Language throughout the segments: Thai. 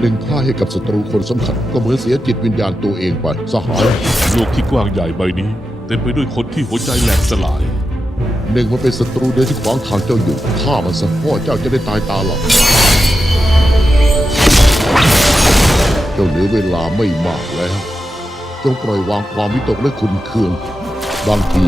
หนึ่งพ่ายให้กับศัตรูคนสำคัญ ก็เหมือนเสียจิตวิญญาณตัวเองไป สหาย โลกที่กว้างใหญ่ใบนี้ เต็มไปด้วยคนที่หัวใจแหลกสลาย หนึ่งมันเป็นศัตรูเดินที่ขวางทางเจ้าอยู่ฆ่ามันซะพ่อเจ้าจะได้ตายตาหลับเจ้าเหลือเวลาไม่มากแล้ว จงปล่อยวางความวิตกและขุนเคือง บางที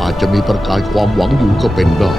อาจจะมีประกายความหวังอยู่ก็เป็นได้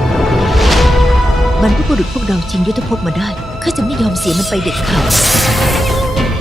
บรรพบุรุษพวกเราชิงยุทธภพมาได้ ข้าจะไม่ยอมเสียมันไปเด็ดขาด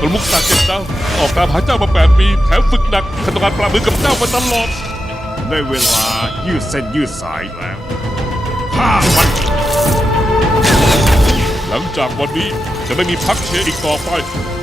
ประมุขตากเก็บเจ้า ออกตามหาเจ้ามาแปดปี แถมฝึกหนักข้าต้องการปราบมือกับเจ้ามาตลอด ได้เวลายืดเส้นยืดสายแล้วฆ่ามัน หลังจากวันนี้จะไม่มีพักเชอีกต่อไป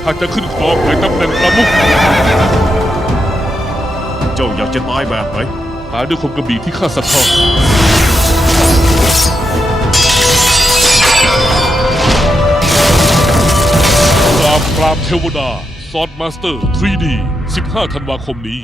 ถ้าจะขึ้นครองในตำแหน่งประมุขเจ้าอยากจะตายแบบไหนตายด้วยคมกระบี่ที่ข้าสะท้อน ราบปรามเทวดาซอดมาสเตอร์ 3D 15 ธันวาคมนี้